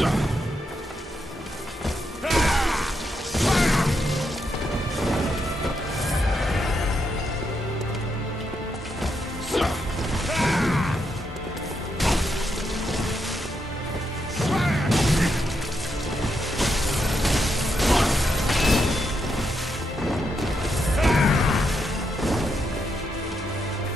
Stop.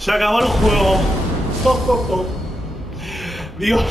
Se acabó el juego. Dios.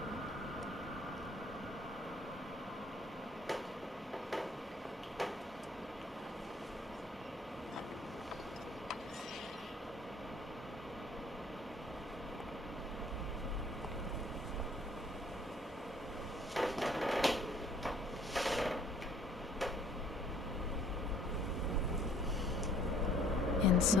And so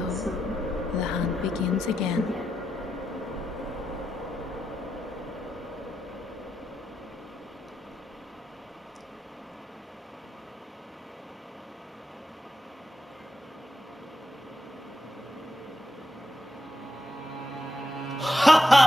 the hunt begins again.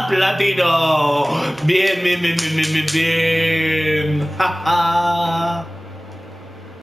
Platino. Bien, bien, bien, bien, bien, bien.